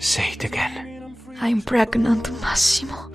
Say it again. I'm pregnant, Massimo.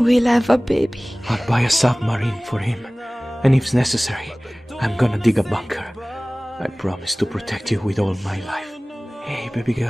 We'll have a baby. I'll buy a submarine for him. And if necessary, I'm gonna dig a bunker. I promise to protect you with all my life. Hey, baby girl.